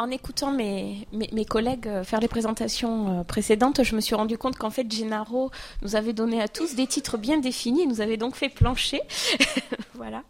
en écoutant mes, collègues euh, faire les présentations euh, précédentes, je me suis rendu compte qu'en fait, Gennaro nous avait donné à tous des titres bien définis, nous avait donc fait plancher. voilà.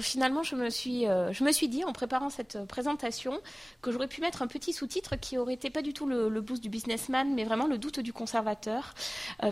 Finalement, je me, suis, euh, je me suis dit, en préparant cette présentation, que j'aurais pu mettre un petit sous-titre qui aurait été pas du tout le, boost du businessman, mais vraiment le doute du conservateur,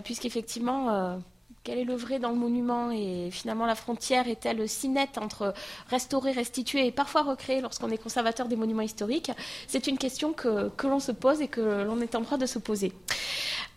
puisqu'effectivement quel est le vrai dans le monument et finalement la frontière est-elle si nette entre restaurer, restituer et parfois recréer lorsqu'on est conservateur des monuments historiques? C'est une question que, que l'on se pose et que l'on est en droit de se poser.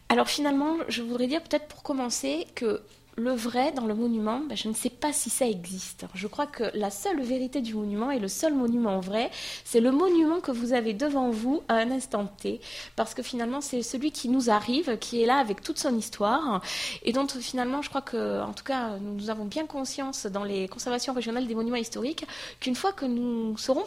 Alors finalement, je voudrais dire peut-être pour commencer que le vrai dans le monument, ben, je ne sais pas si ça existe. Je crois que la seule vérité du monument et le seul monument vrai, c'est le monument que vous avez devant vous à un instant T, parce que finalement c'est celui qui nous arrive, qui est là avec toute son histoire, et dont finalement je crois que, en tout cas, nous avons bien conscience dans les conservations régionales des monuments historiques qu'une fois que nous serons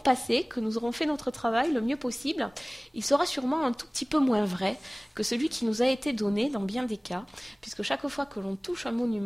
passés, que nous aurons fait notre travail le mieux possible, il sera sûrement un tout petit peu moins vrai que celui qui nous a été donné dans bien des cas, puisque chaque fois que l'on touche un monument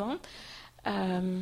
euh,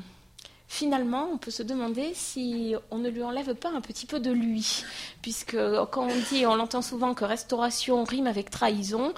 finalement, on peut se demander si on ne lui enlève pas un petit peu de lui, puisque quand on dit, on l'entend souvent que restauration rime avec trahison,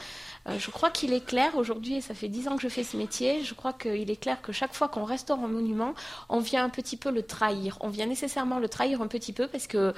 euh, je crois qu'il est clair aujourd'hui, et ça fait dix ans que je fais ce métier, je crois qu'il est clair que chaque fois qu'on restaure un monument, on vient un petit peu le trahir. On vient nécessairement le trahir un petit peu parce que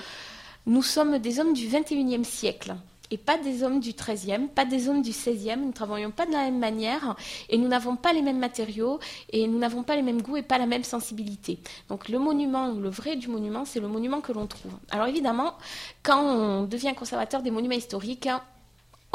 nous sommes des hommes du 21e siècle et pas des hommes du 13e, pas des hommes du 16e. Nous ne travaillons pas de la même manière et nous n'avons pas les mêmes matériaux et nous n'avons pas les mêmes goûts et pas la même sensibilité. Donc le monument, le vrai du monument, c'est le monument que l'on trouve. Alors évidemment, quand on devient conservateur des monuments historiques,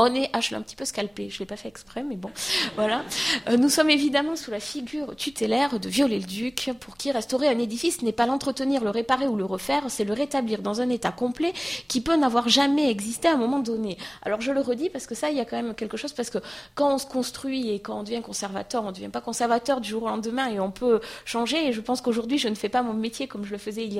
on est, ah, je l'ai un petit peu scalpé, je ne l'ai pas fait exprès, mais bon, voilà. Euh, nous sommes évidemment sous la figure tutélaire de Viollet-le-Duc, pour qui restaurer un édifice n'est pas l'entretenir, le réparer ou le refaire, c'est le rétablir dans un état complet qui peut n'avoir jamais existé à un moment donné. Alors je le redis parce que ça, il y a quand même quelque chose, parce que quand on se construit et quand on devient conservateur, on ne devient pas conservateur du jour au lendemain et on peut changer. Et je pense qu'aujourd'hui, je ne fais pas mon métier comme je le faisais il y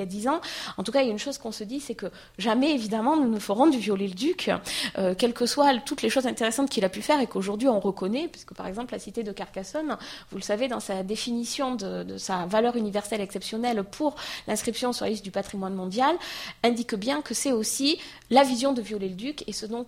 a dix ans. En tout cas, il y a une chose qu'on se dit, c'est que jamais, évidemment, nous ne ferons du Viollet-le-Duc, euh, quel que soit tout toutes les choses intéressantes qu'il a pu faire et qu'aujourd'hui on reconnaît, puisque par exemple la cité de Carcassonne, vous le savez, dans sa définition de, sa valeur universelle exceptionnelle pour l'inscription sur la liste du patrimoine mondial, indique bien que c'est aussi la vision de Viollet-le-Duc et ce dont,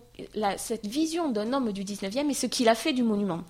cette vision d'un homme du 19e et ce qu'il a fait du monument.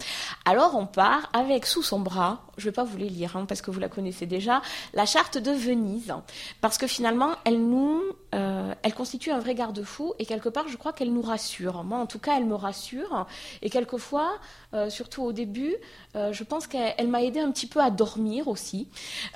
Alors on part avec sous son bras, je ne vais pas vous les lire hein, parce que vous la connaissez déjà, la charte de Venise, parce que finalement elle nous, euh, elle constitue un vrai garde-fou et quelque part je crois qu'elle nous rassure. Moi en tout cas elle me rassure. Et quelquefois, euh, surtout au début, euh, je pense qu'elle m'a aidé un petit peu à dormir aussi,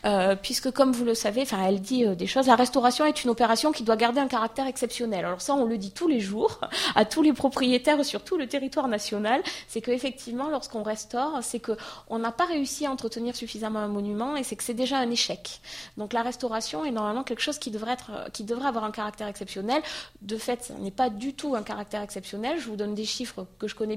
euh, puisque comme vous le savez, elle dit des choses. La restauration est une opération qui doit garder un caractère exceptionnel. Alors ça, on le dit tous les jours à tous les propriétaires sur tout le territoire national. C'est qu'effectivement, lorsqu'on restaure, c'est que on n'a pas réussi à entretenir suffisamment un monument et c'est que c'est déjà un échec. Donc la restauration est normalement quelque chose qui devrait être, qui devrait avoir un caractère exceptionnel. De fait, ce n'est pas du tout un caractère exceptionnel. Je vous donne des chiffres que je connais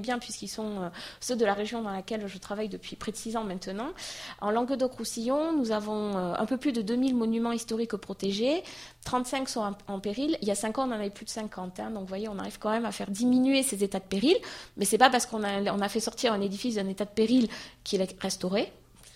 bien puisqu'ils sont ceux de la région dans laquelle je travaille depuis près de six ans maintenant. En Languedoc-Roussillon, nous avons euh, un peu plus de 2000 monuments historiques protégés. 35 sont en, péril. Il y a 5 ans, on en avait plus de 50. Hein. donc, vous voyez, on arrive quand même à faire diminuer ces états de péril. Mais ce n'est pas parce qu'on a, on a fait sortir un édifice d'un état de péril qu'il est restauré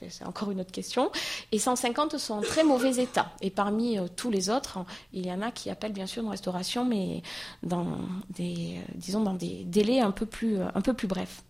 c'est encore une autre question. Et 150 sont en très mauvais état. Et parmi euh, tous les autres, il y en a qui appellent bien sûr une restauration, mais dans des, euh, disons, dans des délais un peu plus, un peu plus brefs.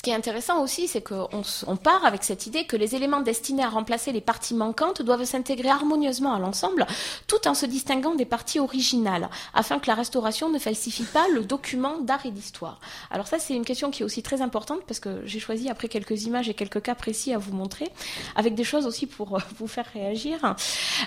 Ce qui est intéressant aussi, c'est qu'on part avec cette idée que les éléments destinés à remplacer les parties manquantes doivent s'intégrer harmonieusement à l'ensemble, tout en se distinguant des parties originales, afin que la restauration ne falsifie pas le document d'art et d'histoire. Alors ça, c'est une question qui est aussi très importante, parce que j'ai choisi, après quelques images et quelques cas précis à vous montrer, avec des choses aussi pour euh, vous faire réagir.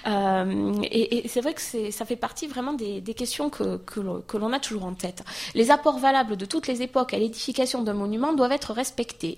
Euh, et, c'est vrai que ça fait partie vraiment des, questions que, que l'on a toujours en tête. Les apports valables de toutes les époques à l'édification d'un monument doivent être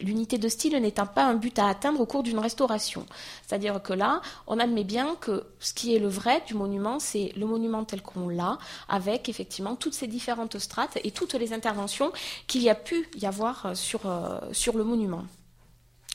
l'unité de style n'étant pas un but à atteindre au cours d'une restauration. C'est-à-dire que là, on admet bien que ce qui est le vrai du monument, c'est le monument tel qu'on l'a, avec effectivement toutes ces différentes strates et toutes les interventions qu'il y a pu y avoir euh, sur, euh, sur le monument.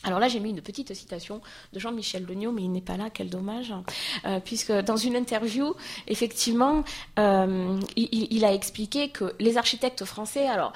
Alors là, j'ai mis une petite citation de Jean-Michel Legnaud, mais il n'est pas là, quel dommage, euh, puisque dans une interview, effectivement, il, il, a expliqué que les architectes français, alors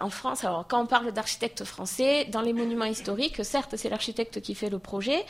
en France, alors quand on parle d'architectes français, dans les monuments historiques, certes, c'est l'architecte qui fait le projet,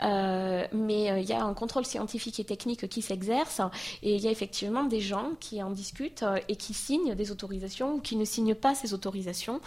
mais il y a un contrôle scientifique et technique qui s'exerce, et il y a effectivement des gens qui en discutent et qui signent des autorisations ou qui ne signent pas ces autorisations.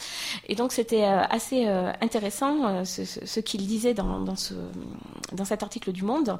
Et donc c'était assez intéressant ce, qu'il disait dans, dans, ce, dans cet article du Monde,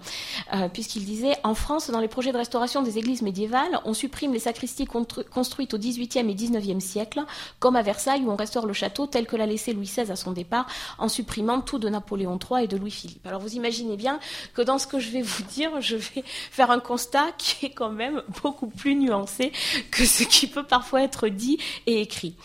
puisqu'il disait en France, dans les projets de restauration des églises médiévales, on supprime les sacristies construites au XVIIIe et XIXe siècle, comme à Versailles où on restaure le château tel que l'a laissé Louis XVI à son départ, en supprimant tout de Napoléon III et de Louis-Philippe. Alors vous imaginez bien que dans ce que je vais vous dire, je vais faire un constat qui est quand même beaucoup plus nuancé que ce qui peut parfois être dit et écrit.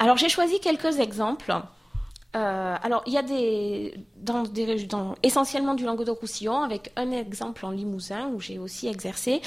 Alors j'ai choisi quelques exemples euh, alors, il y a des, dans essentiellement du Languedoc-Roussillon, avec un exemple en Limousin où j'ai aussi exercé,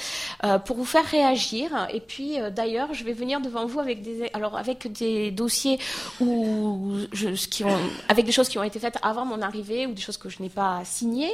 euh, pour vous faire réagir. Et puis, euh, d'ailleurs, je vais venir devant vous avec des, alors avec des dossiers où qui ont, avec des choses qui ont été faites avant mon arrivée ou des choses que je n'ai pas signées,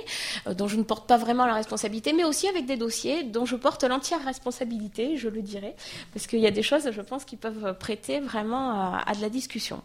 dont je ne porte pas vraiment la responsabilité, mais aussi avec des dossiers dont je porte l'entière responsabilité, je le dirais, parce qu'il y a des choses, je pense, qui peuvent prêter vraiment à de la discussion.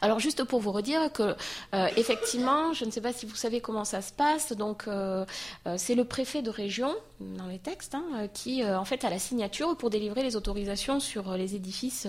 Alors juste pour vous redire que euh, effectivement, je ne sais pas si vous savez comment ça se passe. Donc euh, euh, c'est le préfet de région dans les textes hein, qui en fait a la signature pour délivrer les autorisations sur les édifices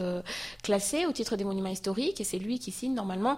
classés au titre des monuments historiques et c'est lui qui signe normalement,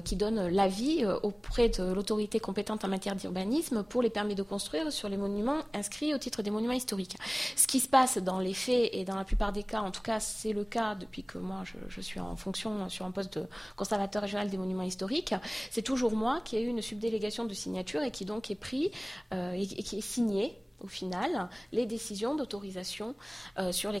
qui donne l'avis auprès de l'autorité compétente en matière d'urbanisme pour les permis de construire sur les monuments inscrits au titre des monuments historiques. Ce qui se passe dans les faits et dans la plupart des cas, en tout cas c'est le cas depuis que moi je, suis en fonction sur un poste de conservateur régional des monuments historiques, c'est toujours moi qui ai eu une subdélégation de signature et qui donc est pris euh, et, qui est signé au final les décisions d'autorisation euh, sur les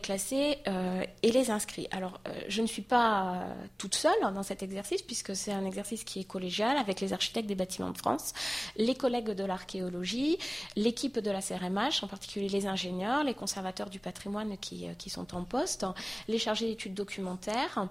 classés euh, et les inscrits. Alors, euh, je ne suis pas toute seule dans cet exercice, puisque c'est un exercice qui est collégial avec les architectes des bâtiments de France, les collègues de l'archéologie, l'équipe de la CRMH, en particulier les ingénieurs, les conservateurs du patrimoine qui, qui sont en poste, les chargés d'études documentaires.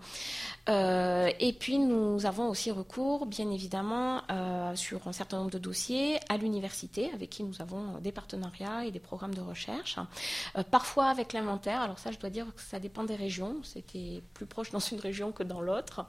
et puis, nous avons aussi recours, bien évidemment, sur un certain nombre de dossiers à l'université, avec qui nous avons des partenariats et des programmes de recherche. Euh, parfois avec l'inventaire, alors ça je dois dire que ça dépend des régions, c'était plus proche dans une région que dans l'autre.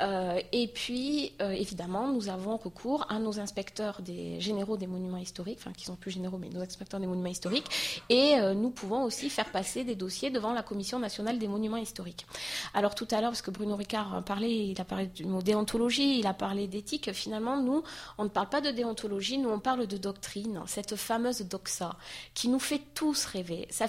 Euh, et puis euh, évidemment nous avons recours à nos inspecteurs généraux des monuments historiques, enfin qui sont plus généraux mais nos inspecteurs des monuments historiques, et nous pouvons aussi faire passer des dossiers devant la Commission nationale des monuments historiques. Alors tout à l'heure, parce que Bruno Ricard parlait, il a parlé mot déontologie, il a parlé d'éthique, finalement nous on ne parle pas de déontologie, nous on parle de doctrine, cette fameuse doxa qui nous fait tous rêver. Ça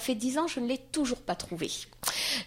fait dix ans, je ne l'ai toujours pas trouvé.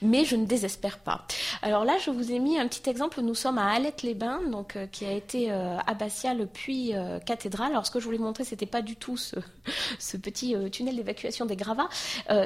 Mais je ne désespère pas. Alors là, je vous ai mis un petit exemple. Nous sommes à Alette-les-Bains, donc euh, qui a été euh, abbatiale puis euh, cathédrale. Alors ce que je voulais montrer, c'était pas du tout ce, ce petit tunnel d'évacuation des gravats.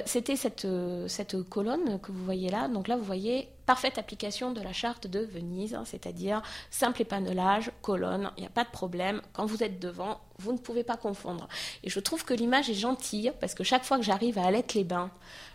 c'était cette, cette colonne que vous voyez là. Donc là, vous voyez parfaite application de la charte de Venise, hein, c'est-à-dire simple épanelage, colonne, il n'y a pas de problème. Quand vous êtes devant, vous ne pouvez pas confondre. Et je trouve que l'image est gentille parce que chaque fois que j'arrive à Alette-les-Bains,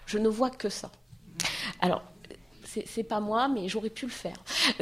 je ne vois que ça. Alors, c'est pas moi, mais j'aurais pu le faire.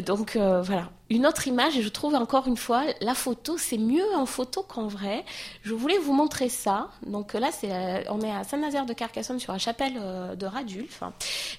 Donc euh, voilà, une autre image, et je trouve encore une fois, la photo, c'est mieux en photo qu'en vrai. Je voulais vous montrer ça. Donc là, c'est, on est à Saint-Nazaire de Carcassonne sur la chapelle euh, de Radulf.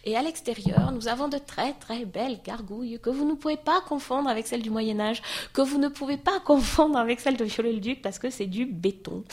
Et à l'extérieur, nous avons de très très belles gargouilles que vous ne pouvez pas confondre avec celles du Moyen-Âge, que vous ne pouvez pas confondre avec celles de Viollet-le-Duc parce que c'est du béton,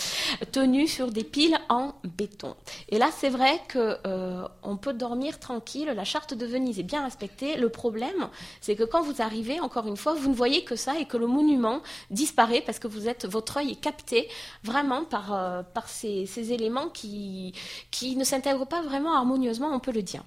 tenu sur des piles en béton. Et là, c'est vrai que euh, on peut dormir tranquille. La charte de Venise est bien respectée. Le problème, c'est que quand vous arrivez, encore une fois, vous ne voyez que ça et que le monument disparaît parce que vous êtes, votre œil est capté vraiment par, euh, par ces, éléments qui, qui ne s'intègrent pas vraiment harmonieusement, on peut le dire.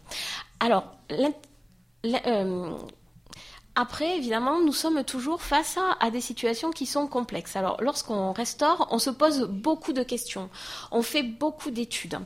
Alors, euh, après, évidemment, nous sommes toujours face à, des situations qui sont complexes. Alors, lorsqu'on restaure, on se pose beaucoup de questions, on fait beaucoup d'études.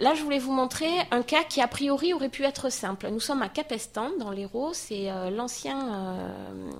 Là, je voulais vous montrer un cas qui, a priori, aurait pu être simple. Nous sommes à Capestan, dans l'Hérault. C'est euh, euh,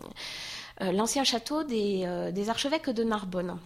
euh, l'ancien château des, archevêques de Narbonne.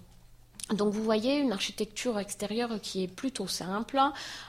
Donc vous voyez une architecture extérieure qui est plutôt simple,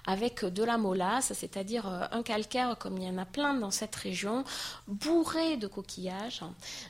avec de la molasse, c'est-à-dire euh, un calcaire comme il y en a plein dans cette région, bourré de coquillages,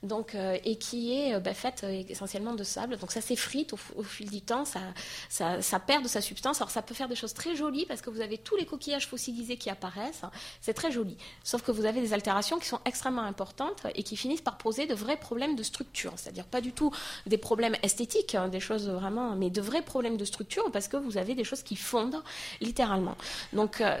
donc, euh, et qui est ben, faite essentiellement de sable. Donc ça s'effrite au, fil du temps, ça, ça, perd de sa substance. Alors ça peut faire des choses très jolies parce que vous avez tous les coquillages fossilisés qui apparaissent, c'est très joli. Sauf que vous avez des altérations qui sont extrêmement importantes et qui finissent par poser de vrais problèmes de structure, c'est-à-dire pas du tout des problèmes esthétiques, hein, des choses vraiment mais de vrais problèmes de structure parce que vous avez des choses qui fondent littéralement. Donc euh,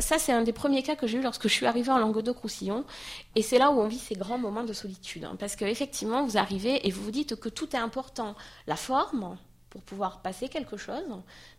ça, c'est un des premiers cas que j'ai eu lorsque je suis arrivée en Languedoc-Roussillon. Et c'est là où on vit ces grands moments de solitude. Hein, parce qu'effectivement, vous arrivez et vous vous dites que tout est important. La forme, pour pouvoir passer quelque chose,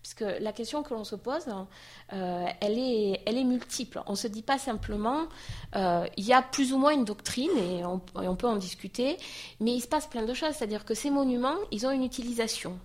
puisque la question que l'on se pose, euh, elle, est, elle est multiple. On ne se dit pas simplement, euh, il y a plus ou moins une doctrine, et on, et on, peut en discuter, mais il se passe plein de choses, c'est-à-dire que ces monuments, ils ont une utilisation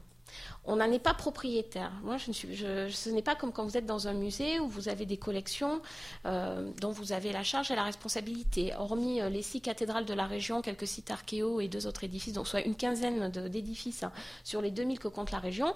on n'en est pas propriétaire. Moi, ce n'est pas comme quand vous êtes dans un musée où vous avez des collections euh, dont vous avez la charge et la responsabilité. Hormis euh, les six cathédrales de la région, quelques sites archéaux et deux autres édifices, donc soit une quinzaine d'édifices hein, sur les 2000 que compte la région,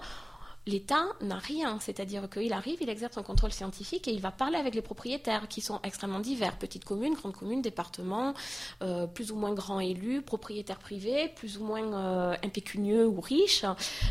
l'État n'a rien. C'est-à-dire qu'il arrive, il exerce un contrôle scientifique et il va parler avec les propriétaires qui sont extrêmement divers. Petites communes, grandes communes, départements, euh, plus ou moins grands élus, propriétaires privés, plus ou moins euh, impécunieux ou riches.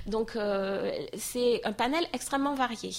Donc euh, c'est un panel extrêmement varié.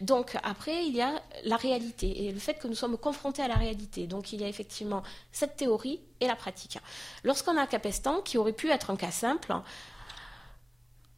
Donc après, il y a la réalité et le fait que nous sommes confrontés à la réalité. Donc il y a effectivement cette théorie et la pratique. Lorsqu'on a Capestan, qui aurait pu être un cas simple,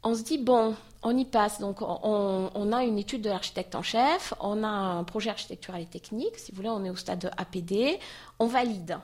on se dit, bon, on y passe. Donc, on, a une étude de l'architecte en chef, on a un projet architectural et technique. Si vous voulez, on est au stade de APD. On valide.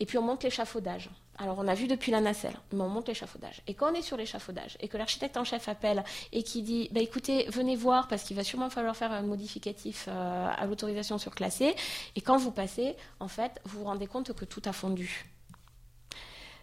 Et puis, on monte l'échafaudage. Alors, on a vu depuis la nacelle, mais on monte l'échafaudage. Et quand on est sur l'échafaudage et que l'architecte en chef appelle et qui dit bah, écoutez, venez voir parce qu'il va sûrement falloir faire un modificatif euh, à l'autorisation surclassée, et quand vous passez, en fait, vous vous rendez compte que tout a fondu.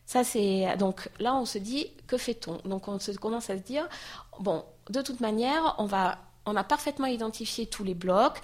Ça, c'est donc là, on se dit que fait-on? Donc, on se commence à se dire bon, de toute manière, on va, on a parfaitement identifié tous les blocs.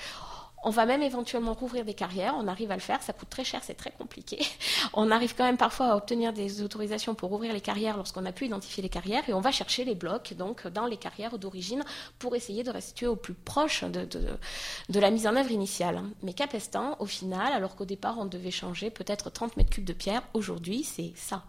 On va même éventuellement rouvrir des carrières, on arrive à le faire, ça coûte très cher, c'est très compliqué. On arrive quand même parfois à obtenir des autorisations pour ouvrir les carrières lorsqu'on a pu identifier les carrières et on va chercher les blocs donc dans les carrières d'origine pour essayer de restituer au plus proche de, de, la mise en œuvre initiale. Mais Capestan, au final, alors qu'au départ on devait changer peut-être 30 mètres cubes de pierre, aujourd'hui c'est ça.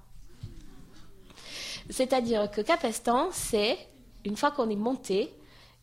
C'est-à-dire que Capestan, c'est, une fois qu'on est monté,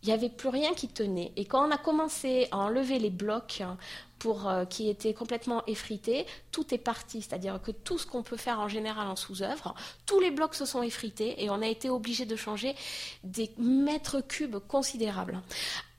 il n'y avait plus rien qui tenait. Et quand on a commencé à enlever les blocs pour, euh, qui étaient complètement effrités, tout est parti. C'est-à-dire que tout ce qu'on peut faire en général en sous-œuvre, tous les blocs se sont effrités et on a été obligé de changer des mètres cubes considérables.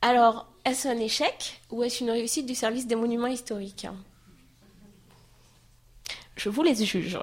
Alors, est-ce un échec ou est-ce une réussite du service des monuments historiques? Je vous les juge.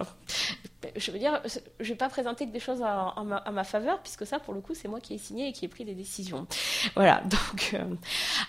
Je veux dire, je ne vais pas présenter des choses à, ma, faveur, puisque ça, pour le coup, c'est moi qui ai signé et qui ai pris des décisions. Voilà. Donc, euh,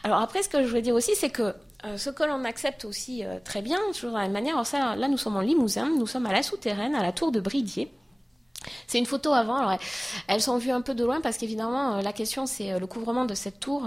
alors après, ce que je voulais dire aussi, c'est que euh, ce que l'on accepte aussi euh, très bien, toujours de la même manière. ça, là, nous sommes en Limousin, nous sommes à la souterraine, à la tour de Bridier. C'est une photo avant. Alors, elles sont vues un peu de loin parce qu'évidemment, euh, la question, c'est euh, le couvrement de cette tour.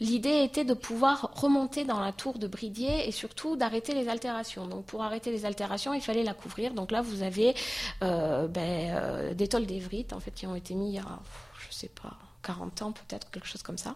L'idée était de pouvoir remonter dans la tour de Bridier et surtout d'arrêter les altérations. Donc, pour arrêter les altérations, il fallait la couvrir. Donc là, vous avez euh, ben, des tôles d'évrite, en fait, qui ont été mis il y a, je sais pas, 40 ans peut-être, quelque chose comme ça.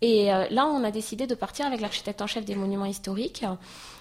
Et là, on a décidé de partir avec l'architecte en chef des monuments historiques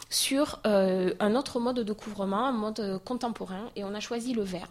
sur un autre mode de couvrement, un mode contemporain, et on a choisi le vert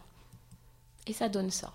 et ça donne ça.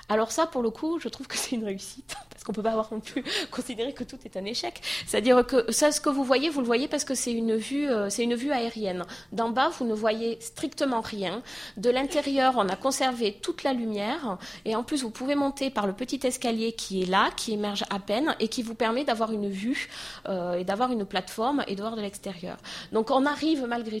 Alors ça, pour le coup, je trouve que c'est une réussite, parce qu'on ne peut pas avoir non plus considérer que tout est un échec. C'est-à-dire que ça, ce que vous voyez, vous le voyez parce que c'est une vue, euh, c'est une vue aérienne. D'en bas, vous ne voyez strictement rien. De l'intérieur, on a conservé toute la lumière, et en plus, vous pouvez monter par le petit escalier qui est là, qui émerge à peine, et qui vous permet d'avoir une vue euh, et d'avoir une plateforme et de voir de l'extérieur. Donc, on arrive malgré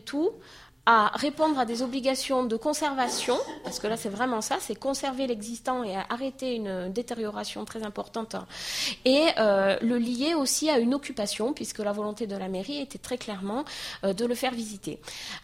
tout à répondre à des obligations de conservation, parce que là c'est vraiment ça, c'est conserver l'existant et arrêter une détérioration très importante, et euh, le lier aussi à une occupation, puisque la volonté de la mairie était très clairement euh, de le faire visiter.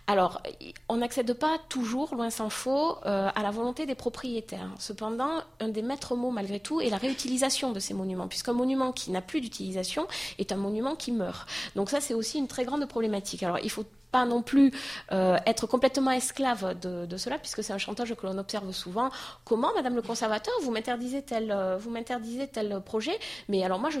Alors, on n'accède pas toujours, loin s'en faut, euh, à la volonté des propriétaires. Cependant, un des maîtres mots malgré tout est la réutilisation de ces monuments, puisqu'un monument qui n'a plus d'utilisation est un monument qui meurt. Donc ça c'est aussi une très grande problématique. Alors il faut pas non plus être complètement esclave de, cela, puisque c'est un chantage que l'on observe souvent. Comment, Madame le conservateur, vous m'interdisez tel, vous m'interdisez tel projet, mais alors moi je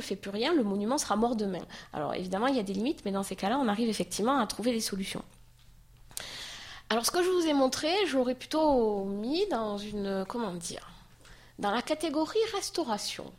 fais plus rien, le monument sera mort demain. Alors évidemment, il y a des limites, mais dans ces cas-là, on arrive effectivement à trouver des solutions. Alors ce que je vous ai montré, je l'aurais plutôt mis dans une, comment dire, dans la catégorie restauration.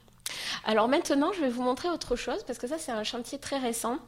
Alors maintenant, je vais vous montrer autre chose parce que ça, c'est un chantier très récent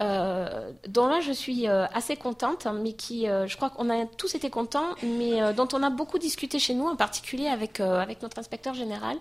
euh, dont là, je suis euh, assez contente, mais qui, euh, je crois qu'on a tous été contents, mais dont on a beaucoup discuté chez nous, en particulier avec, notre inspecteur général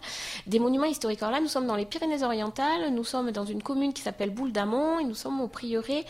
des monuments historiques. Alors là, nous sommes dans les Pyrénées-Orientales, nous sommes dans une commune qui s'appelle Boule d'Amont et nous sommes au prieuré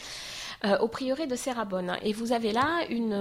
au prieuré de Serrabonne. Et vous avez là une,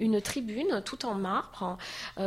une tribune tout en marbre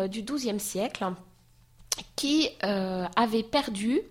du XIIe siècle qui avait perdu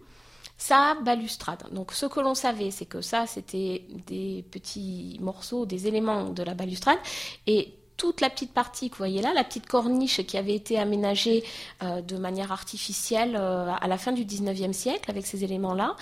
sa balustrade. Donc ce que l'on savait, c'est que ça, c'était des petits morceaux, des éléments de la balustrade, et toute la petite partie que vous voyez là, la petite corniche qui avait été aménagée euh, de manière artificielle euh, à la fin du 19e siècle avec ces éléments-là,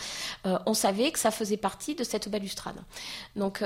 euh, on savait que ça faisait partie de cette balustrade. Donc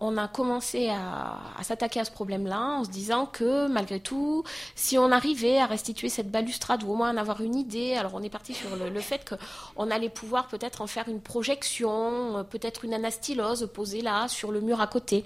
on a commencé à, s'attaquer à ce problème-là en se disant que malgré tout, si on arrivait à restituer cette balustrade ou au moins en avoir une idée, alors on est parti sur le, le fait qu'on allait pouvoir peut-être en faire une projection, peut-être une anastylose posée là sur le mur à côté.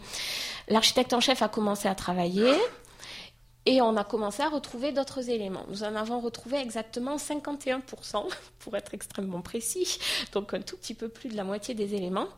L'architecte en chef a commencé à travailler et on a commencé à retrouver d'autres éléments. Nous en avons retrouvé exactement 51%, pour être extrêmement précis, donc un tout petit peu plus de la moitié des éléments.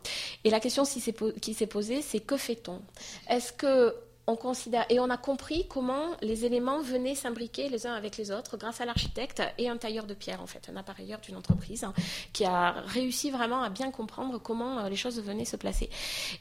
Et la question qui s'est posée, c'est que fait-on? Est-ce que on considère et on a compris comment les éléments venaient s'imbriquer les uns avec les autres grâce à l'architecte et un tailleur de pierre en fait, un appareilleur d'une entreprise hein, qui a réussi vraiment à bien comprendre comment euh, les choses venaient se placer.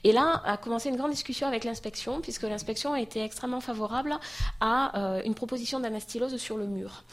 Et là a commencé une grande discussion avec l'inspection puisque l'inspection a été extrêmement favorable à euh, une proposition d'anastylose sur le mur.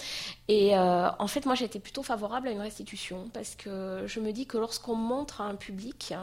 Et euh, en fait moi j'étais plutôt favorable à une restitution parce que je me dis que lorsqu'on montre à un public,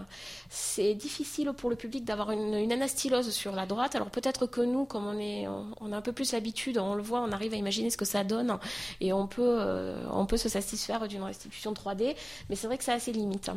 c'est difficile pour le public d'avoir une, une anastylose sur la droite. Alors peut-être que nous, comme on, est, on, a un peu plus l'habitude, on le voit, on arrive à imaginer ce que ça donne et on peut, euh, on peut se satisfaire d'une restitution 3D, mais c'est vrai que c'est assez limite.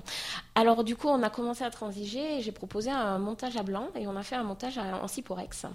Alors du coup, on a commencé à transiger et j'ai proposé un montage à blanc et on a fait un montage en Ciporex.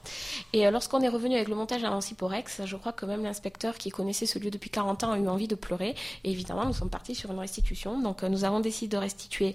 Et euh, lorsqu'on est revenu avec le montage en Ciporex, je crois que même l'inspecteur qui connaissait ce lieu depuis 40 ans a eu envie de pleurer. Et évidemment, nous sommes partis sur une restitution. Donc euh, nous avons décidé de restituer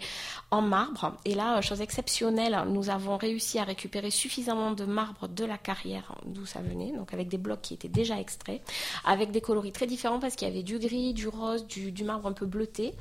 en marbre. Et là, chose exceptionnelle, nous avons réussi à récupérer suffisamment de marbre de la carrière d'où ça venait, donc avec des blocs qui étaient déjà extraits, avec des coloris très différents parce qu'il y avait du gris, du rose, du, marbre un peu bleuté.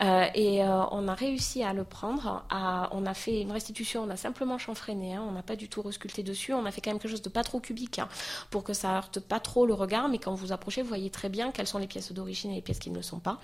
Euh, et euh, on a réussi à le prendre. On a fait une restitution, on a simplement chanfreiné, hein, on n'a pas du tout resculpté dessus. On a fait quand même quelque chose de pas trop cubique hein, pour que ça heurte pas trop le regard, mais quand vous approchez, vous voyez très bien quelles sont les pièces d'origine et les pièces qui ne le sont pas.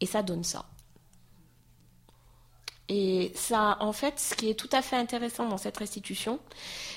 Et ça donne ça. Et ça, en fait, ce qui est tout à fait intéressant dans cette restitution,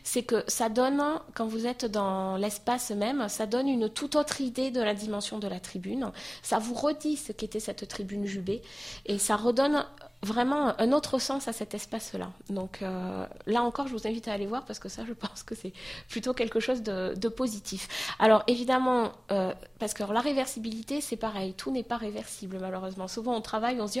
c'est que ça donne, quand vous êtes dans l'espace même, ça donne une toute autre idée de la dimension de la tribune. Ça vous redit ce qu'était cette tribune jubée et ça redonne vraiment un autre sens à cet espace-là. Donc euh, là encore, je vous invite à aller voir parce que ça, je pense que c'est plutôt quelque chose de, positif. Alors évidemment, euh, parce que la réversibilité, c'est pareil, tout n'est pas réversible malheureusement. Souvent, on travaille, on se dit,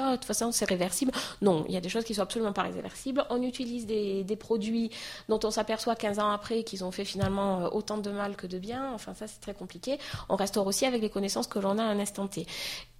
oh, de toute façon, c'est réversible. Non, il y a des choses qui sont absolument pas réversibles. On utilise des, des produits dont on s'aperçoit 15 ans après qu'ils ont fait finalement euh, autant de mal que de bien. Enfin, ça, c'est très compliqué. On restaure aussi avec les connaissances que l'on a à un instant T.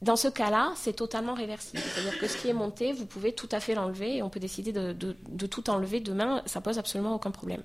Dans ce cas-là, c'est totalement réversible. C'est-à-dire que ce qui est monté, vous pouvez tout à fait l'enlever et on peut décider de, tout enlever demain. Ça pose absolument aucun problème.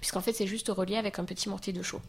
Puisqu'en fait, c'est juste relié avec un petit mortier de chaux.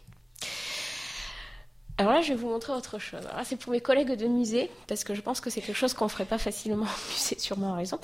Alors là, je vais vous montrer autre chose. c'est pour mes collègues de musée, parce que je pense que c'est quelque chose qu'on ne ferait pas facilement c'est sûrement raison,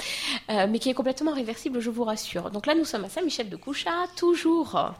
euh, mais qui est complètement réversible, je vous rassure. Donc là, nous sommes à Saint-Michel-de-Couchat, toujours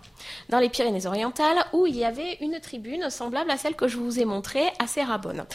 dans les Pyrénées-Orientales, où il y avait une tribune semblable à celle que je vous ai montrée à Serrabonne.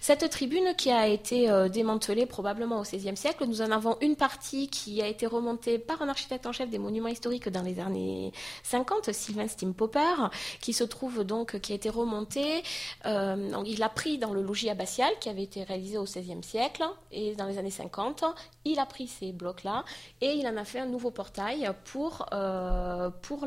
Cette tribune qui a été euh, démantelée probablement au XVIe siècle, nous en avons une partie qui a été remontée par un architecte en chef des monuments historiques dans les années 50, Sylvain Stimpopper, qui se trouve donc, qui a été remontée euh, il a pris dans le logis abbatial qui avait été réalisé au XVIe siècle et dans les années 50, il a pris ces blocs-là et il en a fait un nouveau portail pour, euh, pour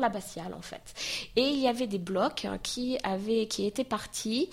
l'abbatial en fait. Et il y avait des blocs qui, avaient, qui étaient partis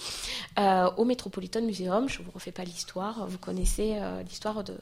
euh, au Metropolitan Museum. Je ne vous refais pas l'histoire, vous connaissez l'histoire de,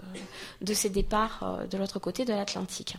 de ces départs de l'autre côté de l'Atlantique.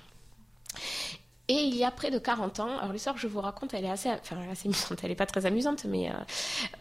Et il y a près de 40 ans, alors l'histoire que je vous raconte, elle est assez, enfin, assez amusante, elle n'est pas très amusante, mais euh,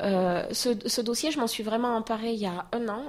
euh, ce, ce, dossier, je m'en suis vraiment emparée il y a un an,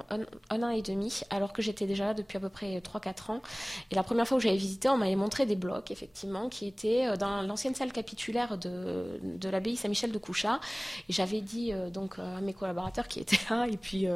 un, an et demi, alors que j'étais déjà là depuis à peu près 3-4 ans. Et la première fois où j'avais visité, on m'avait montré des blocs, effectivement, qui étaient euh, dans l'ancienne salle capitulaire de, de l'abbaye Saint-Michel de Couchat. Et j'avais dit donc à mes collaborateurs qui étaient là, et puis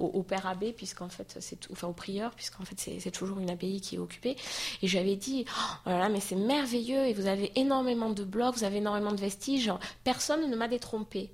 au, père abbé, puisqu'en fait, c'est enfin au prieur, puisqu'en fait, c'est toujours une abbaye qui est occupée. Et j'avais dit, oh, voilà, mais c'est merveilleux et vous avez énormément de blocs, vous avez énormément de vestiges. Personne ne m'a détrompé.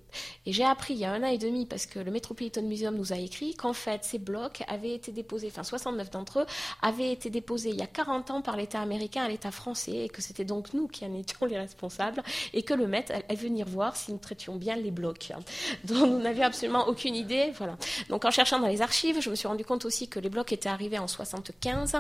Et j'ai appris il y a un an et demi, parce que le Metropolitan Museum nous a écrit, qu'en fait, ces blocs avaient été déposés, enfin 69 d'entre eux, avaient été déposés il y a 40 ans par l'État américain à l'État français, et que c'était donc nous qui en étions les responsables, et que le maître allait venir voir si nous traitions bien les blocs, dont nous n'avions absolument aucune idée. Voilà. Donc en cherchant dans les archives, je me suis rendu compte aussi que les blocs étaient arrivés en 75,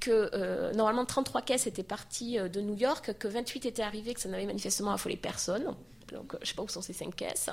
que euh, normalement 33 caisses étaient parties euh, de New York, que 28 étaient arrivés, que ça n'avait manifestement affolé personne. Donc, je ne sais pas où sont ces cinq caisses.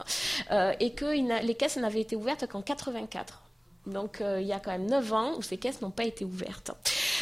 Euh, et que les caisses n'avaient été ouvertes qu'en 84. Donc, euh, il y a quand même 9 ans où ces caisses n'ont pas été ouvertes.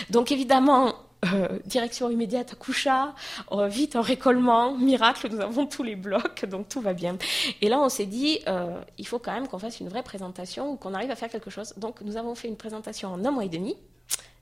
Donc, évidemment, euh, direction immédiate à Coucha, vite en récollement, miracle, nous avons tous les blocs, donc tout va bien. Et là, on s'est dit, il faut quand même qu'on fasse une vraie présentation ou qu'on arrive à faire quelque chose. Donc, nous avons fait une présentation en un mois et demi.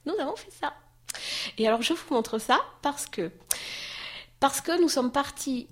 Nous avons fait ça. Et alors, je vous montre ça parce que, parce que nous sommes partis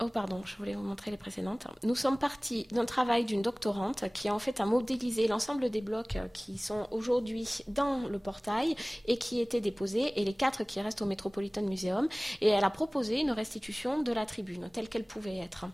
Oh pardon, je voulais vous montrer les précédentes. Nous sommes partis d'un travail d'une doctorante qui en fait a modélisé l'ensemble des blocs qui sont aujourd'hui dans le portail et qui étaient déposés et les quatre qui restent au Metropolitan Museum et elle a proposé une restitution de la tribune telle qu'elle pouvait être.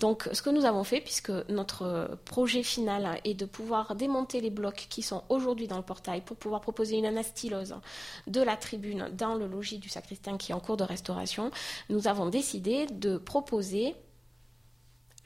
Donc ce que nous avons fait puisque notre projet final est de pouvoir démonter les blocs qui sont aujourd'hui dans le portail pour pouvoir proposer une anastylose de la tribune dans le logis du sacristain qui est en cours de restauration, nous avons décidé de proposer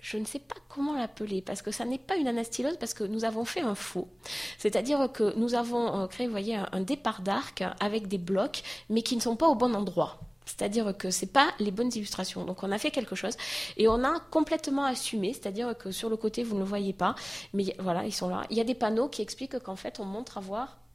je ne sais pas comment l'appeler, parce que ça n'est pas une anastylose, parce que nous avons fait un faux. C'est-à-dire que nous avons euh, créé, voyez, un, départ d'arc avec des blocs, mais qui ne sont pas au bon endroit. C'est-à-dire que ce pas les bonnes illustrations. Donc on a fait quelque chose et on a complètement assumé, c'est-à-dire que sur le côté vous ne le voyez pas, mais voilà ils sont là. Il y a des panneaux qui expliquent qu'en fait on montre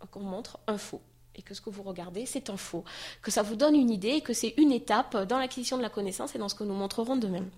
qu'on montre un faux et que ce que vous regardez, c'est un faux, que ça vous donne une idée et que c'est une étape dans l'acquisition de la connaissance et dans ce que nous montrerons de même.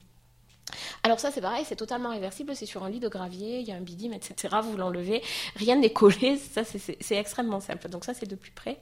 Alors ça c'est pareil, c'est totalement réversible, c'est sur un lit de gravier, il y a un bidime, etc. Vous l'enlevez, rien n'est collé, ça c'est extrêmement simple. Donc ça c'est de plus près.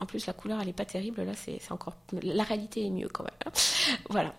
en plus la couleur elle n'est pas terrible, là c'est encore... La réalité est mieux quand même. Hein. Voilà.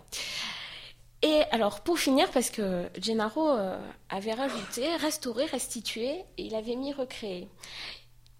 Et alors pour finir, parce que Gennaro euh, avait rajouté restaurer, restituer, et il avait mis recréer.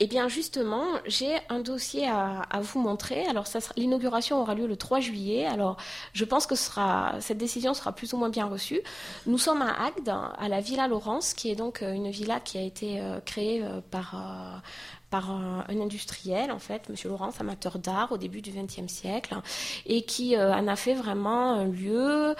Eh bien, justement, j'ai un dossier à, vous montrer. Alors, l'inauguration aura lieu le 3 juillet. Alors, je pense que cette décision sera plus ou moins bien reçue. Nous sommes à Agde, à la Villa Laurence, qui est donc euh, une villa qui a été euh, créée euh, par, un, industriel, en fait, M. Laurence, amateur d'art au début du XXe siècle, et qui en a fait vraiment un lieu,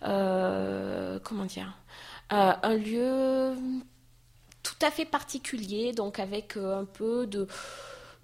comment dire, un lieu tout à fait particulier, donc avec euh, un peu de,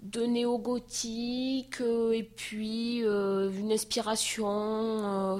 de néo-gothique euh, et puis euh, une inspiration,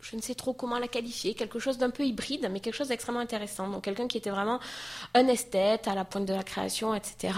je ne sais trop comment la qualifier, quelque chose d'un peu hybride, mais quelque chose d'extrêmement intéressant. Donc quelqu'un qui était vraiment un esthète à la pointe de la création, etc.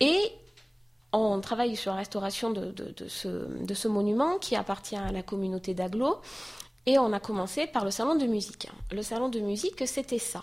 Et on travaille sur la restauration de, ce, de ce monument qui appartient à la communauté d'Aglo. Et on a commencé par le salon de musique. Le salon de musique, c'était ça.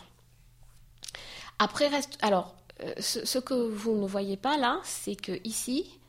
Après, reste. Alors, euh, ce, que vous ne voyez pas là, c'est que ici,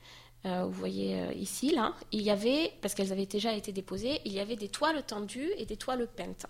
euh, vous voyez euh, ici, là, il y avait, parce qu'elles avaient déjà été déposées, il y avait des toiles tendues et des toiles peintes.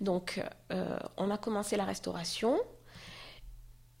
Donc, on a commencé la restauration.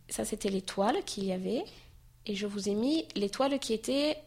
Ça, c'était les toiles qu'il y avait. Et je vous ai mis les toiles qui étaient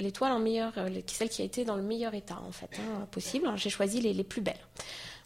les toiles en meilleur, celles qui étaient dans le meilleur état en fait hein, possible. J'ai choisi les, les plus belles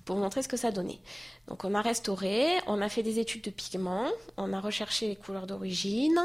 pour montrer ce que ça donnait. Donc on a restauré, on a fait des études de pigments, on a recherché les couleurs d'origine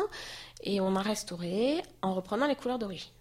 et on a restauré en reprenant les couleurs d'origine.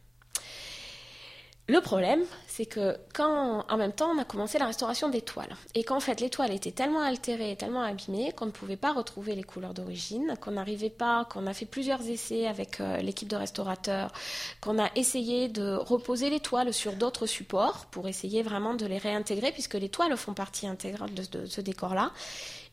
Le problème, c'est que quand, en même temps, on a commencé la restauration des toiles, et qu'en fait, les toiles étaient tellement altérées, tellement abîmées, qu'on ne pouvait pas retrouver les couleurs d'origine, qu'on n'arrivait pas, qu'on a fait plusieurs essais avec euh, l'équipe de restaurateurs, qu'on a essayé de reposer les toiles sur d'autres supports pour essayer vraiment de les réintégrer, puisque les toiles font partie intégrale de ce décor-là.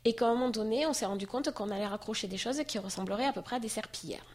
Et qu'à un moment donné, on s'est rendu compte qu'on allait raccrocher des choses qui ressembleraient à peu près à des serpillères.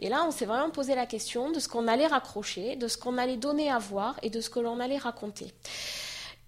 Et là, on s'est vraiment posé la question de ce qu'on allait raccrocher, de ce qu'on allait donner à voir et de ce que l'on allait raconter.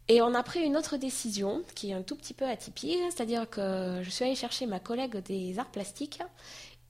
Et on a pris une autre décision qui est un tout petit peu atypique, c'est-à-dire que je suis allée chercher ma collègue des arts plastiques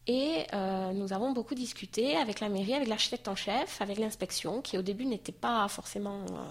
et euh, nous avons beaucoup discuté avec la mairie, avec l'architecte en chef, avec l'inspection, qui au début n'était pas forcément euh,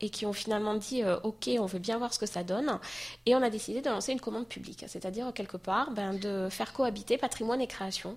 et qui ont finalement dit euh, OK, on veut bien voir ce que ça donne. Et on a décidé de lancer une commande publique, c'est-à-dire quelque part ben, de faire cohabiter patrimoine et création.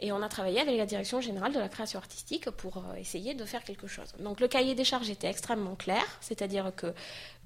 Et on a travaillé avec la direction générale de la création artistique pour euh, essayer de faire quelque chose. Donc le cahier des charges était extrêmement clair, c'est-à-dire que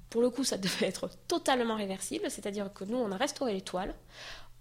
pour le coup, ça devait être totalement réversible, c'est-à-dire que nous, on a restauré l'étoile,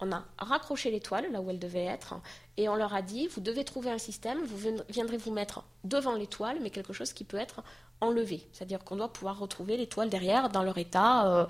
on a raccroché l'étoile là où elle devait être, et on leur a dit, vous devez trouver un système, vous viendrez vous mettre devant l'étoile, mais quelque chose qui peut être enlevé, c'est-à-dire qu'on doit pouvoir retrouver l'étoile derrière dans leur état euh,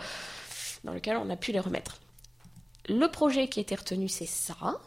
dans lequel on a pu les remettre. Le projet qui a été retenu, c'est ça.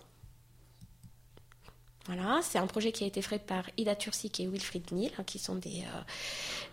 Voilà, c'est un projet qui a été fait par Ida Tursik et Wilfried Neal, hein, qui sont des,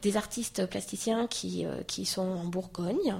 euh, artistes plasticiens qui, euh, qui sont en Bourgogne.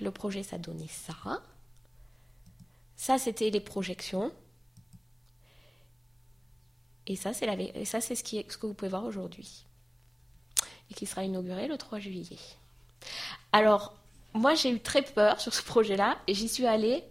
Le projet, ça donnait ça. Ça, c'était les projections. Et ça, c'est, ce que vous pouvez voir aujourd'hui. Et qui sera inauguré le 3 juillet. Alors, moi, j'ai eu très peur sur ce projet-là et j'y suis allée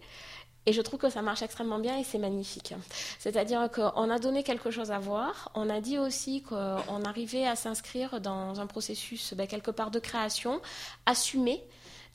et je trouve que ça marche extrêmement bien et c'est magnifique. C'est-à-dire qu'on a donné quelque chose à voir. On a dit aussi qu'on arrivait à s'inscrire dans un processus ben, quelque part de création assumé,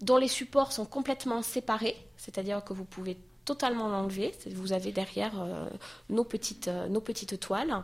dont les supports sont complètement séparés. C'est-à-dire que vous pouvez totalement l'enlever. Vous avez derrière euh, nos, petites, euh, nos petites toiles,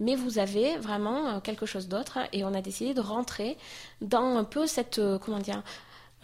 mais vous avez vraiment euh, quelque chose d'autre. Et on a décidé de rentrer dans un peu cette, comment dire,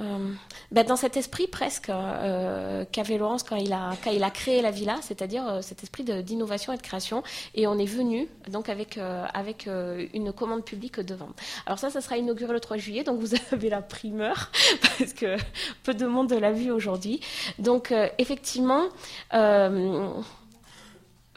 euh, ben, dans cet esprit presque euh, qu'avait Laurence quand il, a, créé la villa, c'est-à-dire euh, cet esprit d'innovation et de création. Et on est venu donc avec, avec une commande publique devant. Alors ça, ça sera inauguré le 3 juillet, donc vous avez la primeur, parce que peu de monde l'a vu aujourd'hui. Donc effectivement,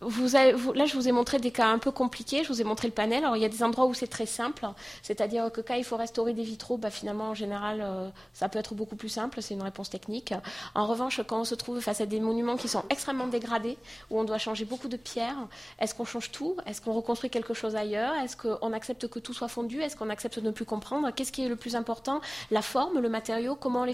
là, je vous ai montré des cas un peu compliqués. Je vous ai montré le panel. Alors, il y a des endroits où c'est très simple. C'est-à-dire que quand il faut restaurer des vitraux, bah, finalement, en général, euh, ça peut être beaucoup plus simple. C'est une réponse technique. En revanche, quand on se trouve face à des monuments qui sont extrêmement dégradés, où on doit changer beaucoup de pierres, est-ce qu'on change tout? Est-ce qu'on reconstruit quelque chose ailleurs? Est-ce qu'on accepte que tout soit fondu? Est-ce qu'on accepte de ne plus comprendre? Qu'est-ce qui est le plus important? La forme, le matériau, comment on les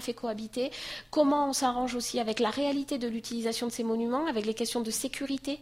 fait cohabiter? Comment on s'arrange aussi avec la réalité de l'utilisation de ces monuments, avec les questions de sécurité?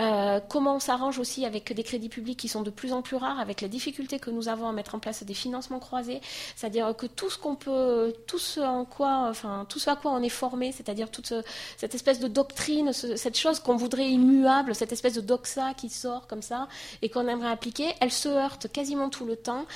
Euh, comment on s'arrange aussi avec des crédits publics qui sont de plus en plus rares, avec la difficulté que nous avons à mettre en place des financements croisés, c'est-à-dire que tout ce qu'on peut, tout ce en quoi, enfin tout ce à quoi on est formé, c'est-à-dire toute cette espèce de doctrine, cette chose qu'on voudrait immuable, cette espèce de doxa qui sort comme ça et qu'on aimerait appliquer, elle se heurte quasiment tout le temps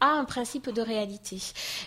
un principe de réalité.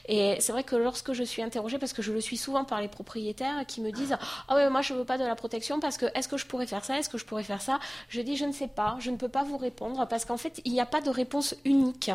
Et c'est vrai que lorsque je suis interrogée, parce que je le suis souvent par les propriétaires qui me disent Ah oui, moi je ne veux pas de la protection parce que est-ce que je pourrais faire ça Est-ce que je pourrais faire ça? Je dis Je ne sais pas, je ne peux pas vous répondre parce qu'en fait, il n'y a pas de réponse unique.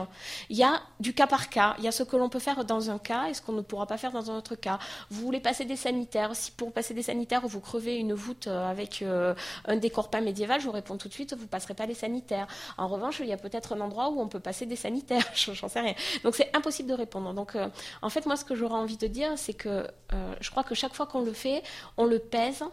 Il y a du cas par cas. Il y a ce que l'on peut faire dans un cas et ce qu'on ne pourra pas faire dans un autre cas. Vous voulez passer des sanitaires. Si pour passer des sanitaires, vous crevez une voûte euh, avec euh, un décor pas médiéval, je vous réponds tout de suite Vous ne passerez pas les sanitaires. En revanche, il y a peut-être un endroit où on peut passer des sanitaires. J'en sais Donc c'est impossible de répondre. Donc euh, en fait, moi, ce que j'aurais envie de dire, c'est que euh, je crois que chaque fois qu'on le fait, on le pèse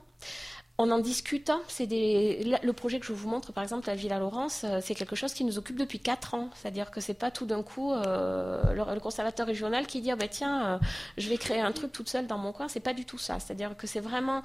on en discute. C'est le projet que je vous montre, par exemple, la Villa Laurence, euh, c'est quelque chose qui nous occupe depuis 4 ans. C'est-à-dire que c'est pas tout d'un coup euh, le, conservateur régional qui dit ah ben tiens, euh, je vais créer un truc toute seule dans mon coin. C'est pas du tout ça. C'est-à-dire que c'est vraiment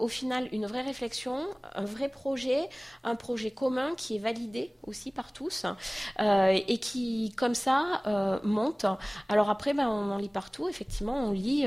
au final une vraie réflexion, un vrai projet, un projet commun qui est validé aussi par tous et qui, comme ça, monte. Alors après, ben, on en lit partout. Effectivement, on lit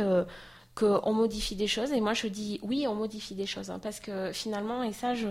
qu'on modifie des choses. Et moi, je dis oui, on modifie des choses. Hein, parce que finalement, et ça, je.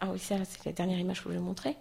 ah oui, c'est la dernière image que je vais montrer.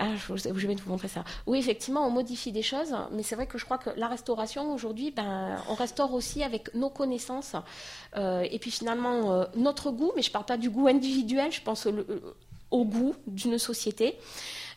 Ah, je, vais vous montrer ça. Oui, effectivement, on modifie des choses, mais c'est vrai que je crois que la restauration, aujourd'hui, ben, on restaure aussi avec nos connaissances euh, et puis finalement euh, notre goût, mais je ne parle pas du goût individuel, je pense au, au goût d'une société.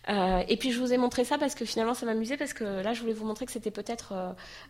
Euh, et puis je vous ai montré ça parce que finalement ça m'amusait parce que là je voulais vous montrer que c'était peut-être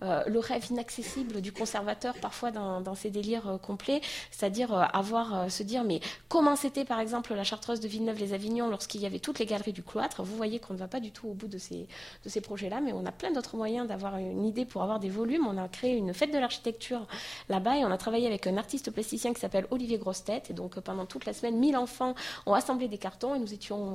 le rêve inaccessible du conservateur parfois dans, ses délires complets, c'est-à-dire avoir se dire mais comment c'était par exemple la chartreuse de Villeneuve-les-Avignon lorsqu'il y avait toutes les galeries du cloître? Vous voyez qu'on ne va pas du tout au bout de ces, de ces projets-là, mais on a plein d'autres moyens d'avoir une idée pour avoir des volumes. On a créé une fête de l'architecture là-bas et on a travaillé avec un artiste plasticien qui s'appelle Olivier Grostet. Et donc pendant toute la semaine, 1000 enfants ont assemblé des cartons et nous étions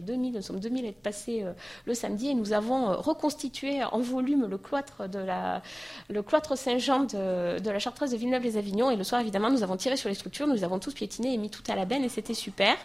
2000, nous sommes 2000 être passés euh, le samedi et nous avons euh, reconstitué en volume le cloître de la, le cloître Saint-Jean de, de, la Chartreuse de Villeneuve-les-Avignon. Et le soir, évidemment, nous avons tiré sur les structures, nous avons tous piétiné et mis tout à la benne et c'était super.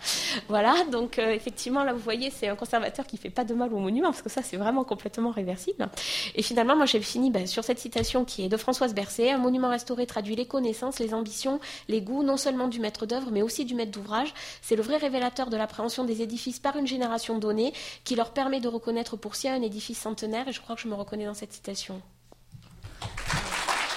Voilà, donc euh, effectivement, là, vous voyez, c'est un conservateur qui fait pas de mal au monument parce que ça, c'est vraiment complètement réversible. Et finalement, moi, j'ai fini ben, sur cette citation qui est de Françoise Bercé un monument restauré traduit les connaissances, les ambitions, les goûts, non seulement du maître d'œuvre, mais aussi du maître d'ouvrage. C'est le vrai révélateur de l'appréhension des édifices par une génération donnée qui leur permet de reconnaître pour soi un édifice centenaire. Et je crois que je me reconnais dans cette citation.